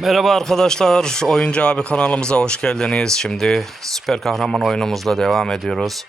Merhaba arkadaşlar, Oyuncu Abi kanalımıza hoş geldiniz. Şimdi süper kahraman oyunumuzla devam ediyoruz.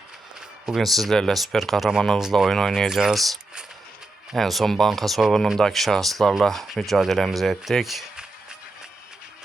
Bugün sizlerle süper kahramanımızla oyun oynayacağız. En son banka soygunundaki şahıslarla mücadelemizi ettik.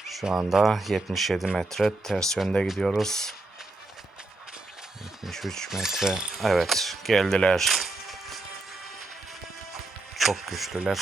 Şu anda 77 metre ters yönde gidiyoruz. 73 metre. Evet, geldiler. Çok güçlüler.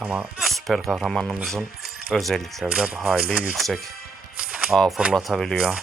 Ama süper kahramanımızın özellikleri de hayli yüksek. Ağ fırlatabiliyor.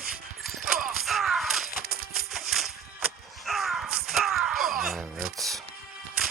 Evet.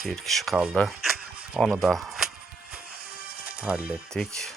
Bir kişi kaldı. Onu da hallettik.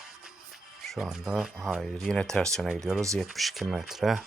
Şu anda hayır yine ters yöne gidiyoruz. 72 metre.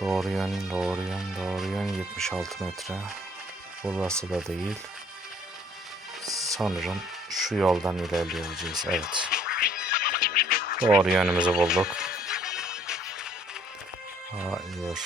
Doğru yön, doğru yön, doğru yön 76 metre. Burası da değil. Sanırım şu yoldan ilerleyeceğiz. Evet. Doğru yönümüzü bulduk. Hayır.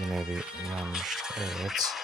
Yine bir yanlış. Evet.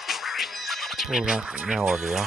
Burada ne oluyor?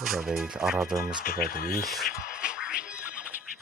Bu da değil. Aradığımız bu da değil.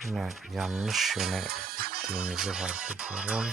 Yine yanlış yöne gittiğimizi fark ediyorum.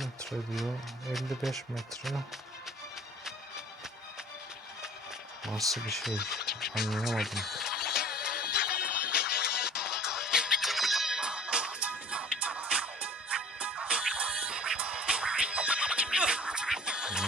Metre diyor. 55 metre. Nasıl bir şey? Anlayamadım.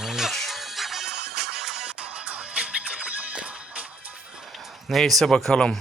Hayır. Neyse bakalım.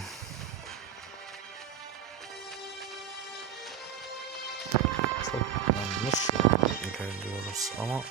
Çok ilerliyoruz ama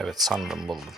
Evet sandım buldum.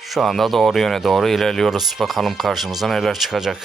Şu anda doğru yöne doğru ilerliyoruz. Bakalım karşımıza neler çıkacak.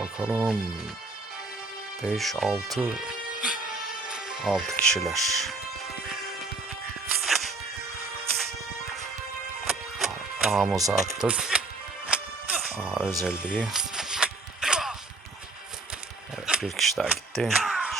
Bakalım. 5 6 6 kişiler. Ağımızı attık. Aa, özelliği. Evet bir kişi daha gitti.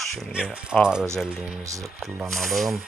Şimdi A özelliğimizi kullanalım.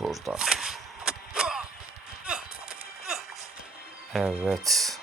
Burada. Evet.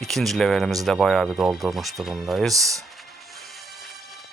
İkinci levelimizi de bayağı bir doldurmuş durumdayız.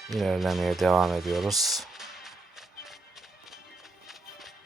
İlerlemeye devam ediyoruz.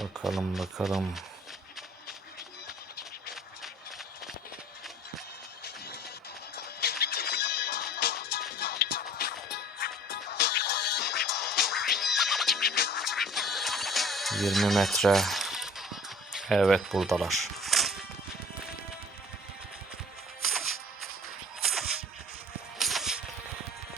Bakalım bakalım. Yirmi metre. Evet buradalar.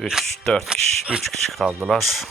Üç, dört kişi, üç kişi kaldılar.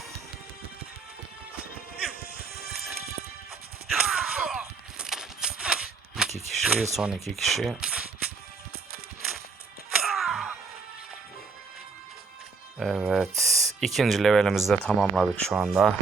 İki kişi, son iki kişi. Evet, ikinci levelimizi de tamamladık şu anda.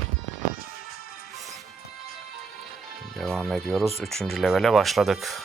Devam ediyoruz. Üçüncü levele başladık.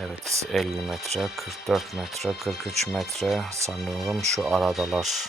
Evet 50 metre, 44 metre, 43 metre sanıyorum şu aradalar.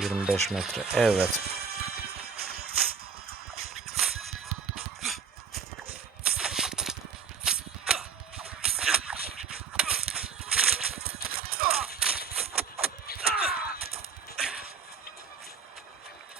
25 metre evet.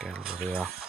Gel buraya.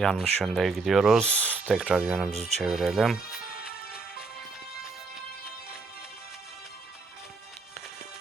Yanlış yönde gidiyoruz. Tekrar yönümüzü çevirelim.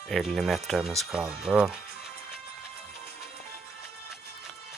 Elli metremiz kaldı.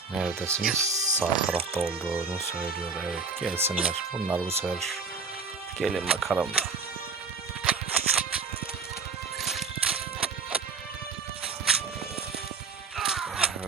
Neredesiniz? Sağ tarafta olduğunu söylüyor. Evet gelsinler. Bunlar bu sefer gelin bakalım.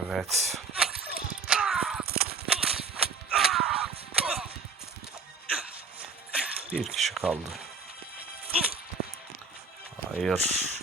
Evet. Bir kişi kaldı. Hayır.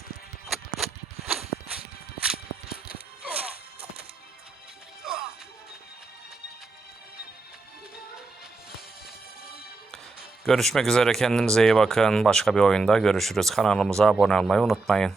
Görüşmek üzere kendinize iyi bakın. Başka bir oyunda görüşürüz. Kanalımıza abone olmayı unutmayın.